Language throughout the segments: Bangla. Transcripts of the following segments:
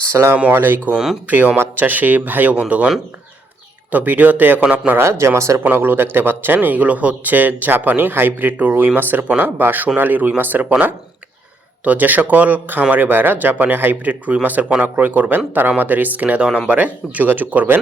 আসসালামু আলাইকুম, প্রিয় মাছ চাষি ভাই ও বন্ধুগণ। তো ভিডিওতে এখন আপনারা যে মাছের পোনাগুলো দেখতে পাচ্ছেন এইগুলো হচ্ছে জাপানি হাইব্রিড রুই মাছের পোনা বা সোনালি রুই মাছের পোনা। তো যে সকল খামারি ভাইরা জাপানি হাইব্রিড রুই মাছের পোনা ক্রয় করবেন, তারা আমাদের স্ক্রিনে দেওয়া নাম্বারে যোগাযোগ করবেন।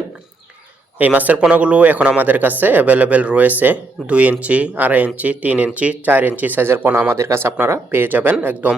এই মাছের পোনাগুলো এখন আমাদের কাছে অ্যাভেলেবেল রয়েছে দুই ইঞ্চি, আড়াই ইঞ্চি, তিন ইঞ্চি, চার ইঞ্চি সাইজের পোনা আমাদের কাছে আপনারা পেয়ে যাবেন একদম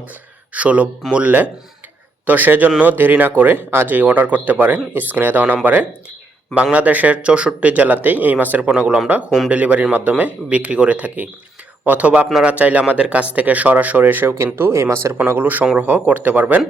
সুলভ মূল্যে। তো সেজন্য দেরি না করে আজই অর্ডার করতে পারেন স্ক্রিনে দেওয়া নাম্বারে। বাংলাদেশের চৌষট্টি জেলাতেই এই মাছের পোনাগুলো আমরা হোম ডেলিভারির মাধ্যমে বিক্রি করে থাকি। অথবা আপনারা চাইলে আমাদের কাছ থেকে সরাসরি এসেও কিন্তু এই মাছের পোনাগুলো সংগ্রহ করতে পারবেন।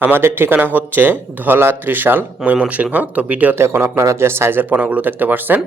আমাদের ঠিকানা হচ্ছে ধলা ত্রিশাল, ময়মনসিংহ। তো ভিডিওতে এখন আপনারা যে সাইজের পোনাগুলো দেখতে পাচ্ছেন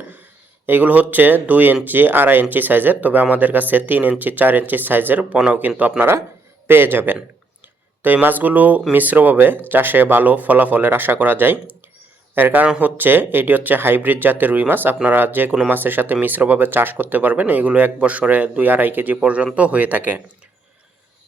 এগুলো হচ্ছে দুই ইঞ্চি, আড়াই ইঞ্চি সাইজের তবে আমাদের কাছে তিন ইঞ্চি, চার ইঞ্চি সাইজের পোনাও কিন্তু আপনারা পেয়ে যাবেন। তো এই মাছগুলো মিশ্রভাবে চাষে ভালো ফলাফলের আশা করা যায়। এর কারণ হচ্ছে, এটি হচ্ছে হাইব্রিড জাতের রুই মাছ। আপনারা যে কোনো মাছের সাথে মিশ্রভাবে চাষ করতে পারবেন। এগুলো এক বছরে দুই আড়াই কেজি পর্যন্ত হয়ে থাকে।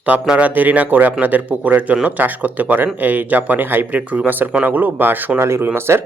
তো আপনারা দেরি না করে আপনাদের পুকুরের জন্য চাষ করতে পারেন এই জাপানি হাইব্রিড রুই মাছের পোনাগুলো বা সোনালি রুই মাছের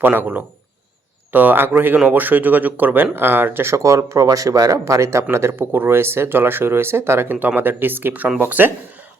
পোনাগুলো। তো আগ্রহীগণ অবশ্যই যোগাযোগ করবেন। আর যে সকল প্রবাসী ভাইরা, বাড়িতে আপনাদের পুকুর রয়েছে, জলাশয় রয়েছে, তারা কিন্তু আমাদের ডিসক্রিপশন বক্সে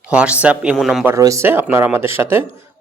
হোয়াটসঅ্যাপ ইমো নাম্বার রয়েছে, আপনারা আমাদের সাথে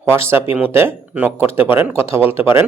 হোয়াটসঅ্যাপ ইমোতে নক করতে পারেন, কথা বলতে পারেন।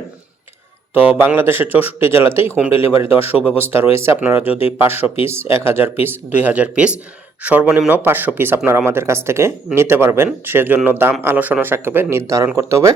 তো বাংলাদেশের চৌষট্টি জেলাতেই হোম ডেলিভারি দেওয়ার সুব্যবস্থা রয়েছে। আপনারা যদি পাঁচশো পিস এক হাজার পিস দুই হাজার পিস সর্বনিম্ন পাঁচশো পিস আপনারা আমাদের কাছ থেকে নিতে পারবেন। সেজন্য দাম, আলোচনা সাক্ষেপে নির্ধারণ করতে হবে।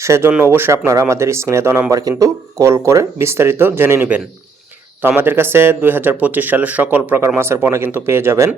সেজন্য অবশ্যই আপনারা আমাদের স্ক্রিনে দেওয়া নাম্বার কিন্তু কল করে বিস্তারিত জেনে নেবেন। তো আমাদের কাছে দুই হাজার পঁচিশ সালের সকল প্রকার মাছের পণ্য কিন্তু পেয়ে যাবেন।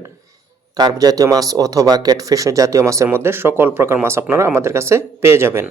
কার্প জাতীয় মাছ অথবা ক্যাটফিশ জাতীয় মাছের মধ্যে সকল প্রকার মাছ আপনারা আমাদের কাছে পেয়ে যাবেন।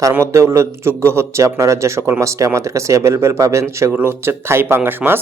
তার মধ্যে উল্লেখযোগ্য হচ্ছে আপনারা যে সকল মাছটি আমাদের কাছে অ্যাভেলেবেল পাবেন, সেগুলো হচ্ছে থাই পাঙ্গাস মাছ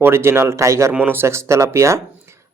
অরিজিনাল টাইগার মনোসেক্স তেলাপিয়া,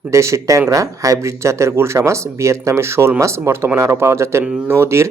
দেশি ট্যাংরা হাইব্রিড জাতের গুলশা মাছ, ভিয়েতনামি শোল মাছ, বর্তমানে আরও পাওয়া যাচ্ছে নদীর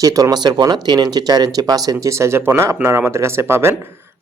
চিতল মাছের পোনা, তিন ইঞ্চি, চার ইঞ্চি, পাঁচ ইঞ্চি সাইজের পোনা আপনারা আমাদের কাছে পাবেন।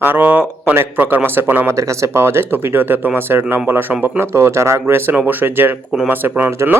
আরও অনেক প্রকার মাছের পোনা আমাদের কাছে পাওয়া যায়। তো ভিডিওতে তো মাছের নাম বলা সম্ভব না। তো যারা আগ্রহী আছেন অবশ্যই যে কোনো মাছের পোনার জন্য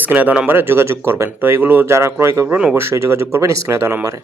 স্ক্রিনে দেওয়া নম্বরে যোগাযোগ করবেন। তো এগুলো যারা ক্রয় করবেন অবশ্যই যোগাযোগ করবেন স্ক্রিনে দেওয়া নাম্বারে।